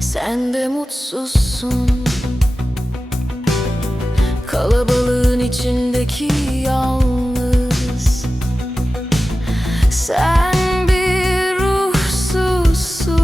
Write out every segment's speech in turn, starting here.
Sen de mutsuzsun. Kalabalığın içindeki yalnız. Sen bir ruhsuzsun.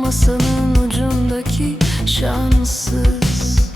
Masanın ucundaki şanssız.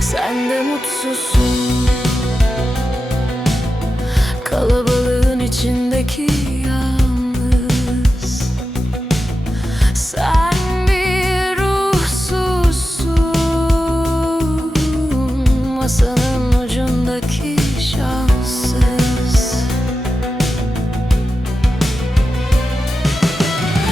Sen de mutsuzsun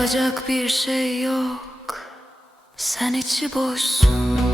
Yapacak bir şey yok. Sen içi boşsun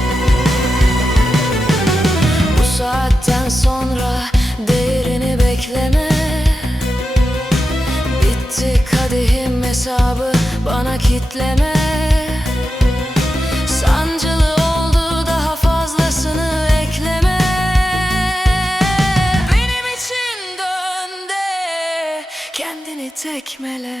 kendini tekmele.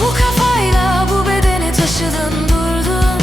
Bu kafayla bu bedeni taşıdın durdun.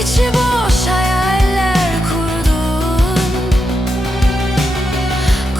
İçi boş hayaller kurdun.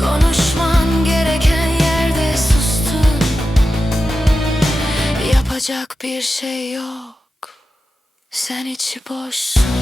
Konuşman gereken yerde sustun. Yapacak bir şey yok. Sen içi boşsun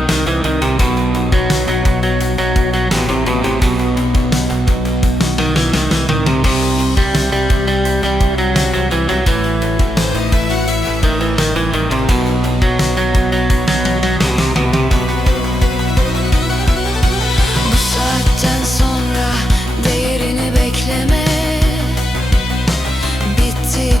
Bitti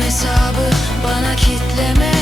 hesabı bana kitleme.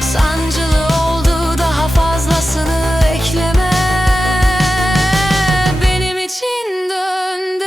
Sancılı oldu daha fazlasını ekleme. Benim için dön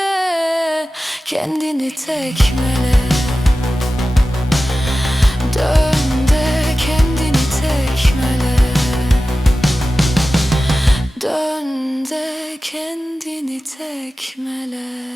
kendini tekmele. Dön de kendini tekmele. Dön de kendini tekmele